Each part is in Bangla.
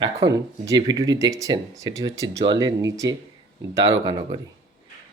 এখন যে ভিডিওটি দেখছেন, সেটি হচ্ছে জলের নিচে দ্বারকা নগরী।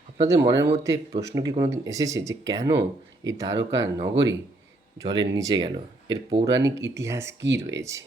আপনাদের মনের মধ্যে প্রশ্ন কি কোনোদিন এসেছে যে কেন এই দ্বারকা নগরী জলের নিচে গেল? এর পৌরাণিক ইতিহাস কি রয়েছে?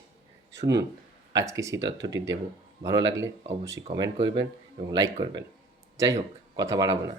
শুনুন, আজকে সেই তথ্যটি দেব। ভালো লাগলে অবশ্যই কমেন্ট করবেন এবং লাইক করবেন। যাই হোক, কথা বাড়াবো না।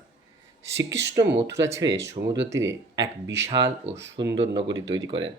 শ্রীকৃষ্ণ মথুরা ছেড়ে সমুদ্র তীরে এক বিশাল ও সুন্দর নগরী তৈরি করেন,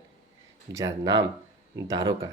যার নাম দ্বারকা।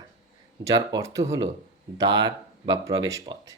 যার অর্থ হলো দ্বার বা প্রবেশপথ।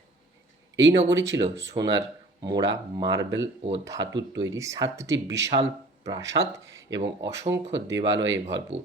এই নগরী ছিল সোনার মোড়া, মার্বেল ও ধাতুর তৈরি সাতটি বিশাল প্রাসাদ এবং অসংখ্য দেবালয়ে ভরপুর।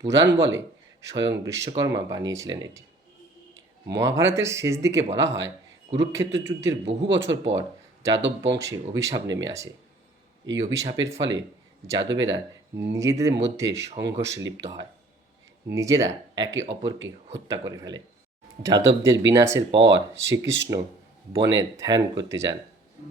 পুরাণ বলে স্বয়ং বিশ্বকর্মা বানিয়েছিলেন এটি। মহাভারতের শেষ দিকে বলা হয়, কুরুক্ষেত্র যুদ্ধের বহু বছর পর যাদব বংশে অভিশাপ নেমে আসে। এই অভিশাপের ফলে যাদবেরা নিজেদের মধ্যে সংঘর্ষে লিপ্ত হয়। নিজেরা একে অপরকে হত্যা করে ফেলে। যাদবদের বিনাশের পর শ্রীকৃষ্ণ বনে ধ্যান করতে যান।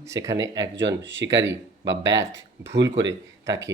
সেখানে একজন শিকারী বা ব্যাথ ভুল করে তাকে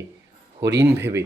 হরিণ ভেবে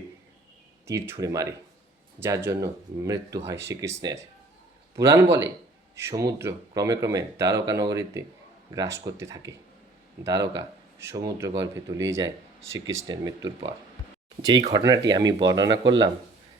তীর ছুঁড়ে মারে, যার জন্য মৃত্যু হয় শ্রীকৃষ্ণের। পুরাণ বলে, সমুদ্র ক্রমে ক্রমে দ্বারকা নগরীতে গ্রাস করতে থাকে। দ্বারকা সমুদ্র গর্ভে তলিয়ে যায় শ্রীকৃষ্ণের মৃত্যুর পর। যেই ঘটনাটি আমি বর্ণনা করলাম,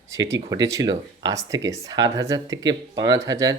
সেটি ঘটেছিল আজ থেকে সাত হাজার থেকে পাঁচ হাজার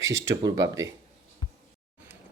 খ্রিস্টপূর্বাব্দে।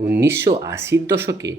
উনিশশো আশির দশকে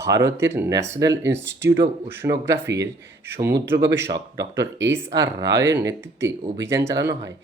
ভারতের ন্যাশনাল ইনস্টিটিউট অফ ওশনোগ্রাফির সমুদ্র গবেষক ডক্টর এস আর রায়ের নেতৃত্বে অভিযান চালানো হয়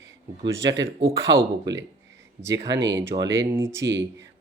গুজরাটের ওখা উপকূলে, যেখানে জলের নিচে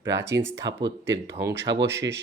প্রাচীন স্থাপত্যের ধ্বংসাবশেষ,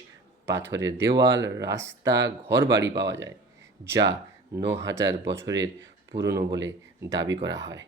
পাথরের দেওয়াল, রাস্তা, ঘরবাড়ি পাওয়া যায়, যা ন হাজার বছরের পুরনো বলে দাবি করা হয়।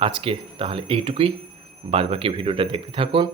আজকে তাহলে এইটুকুই। বাদবাকি ভিডিওটা দেখতে থাকুন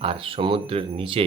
আর সমুদ্রের নিচে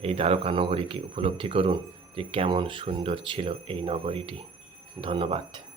এই দ্বারকা নগরীকে উপলব্ধি করুন যে কেমন সুন্দর ছিল এই নগরীটি। ধন্যবাদ।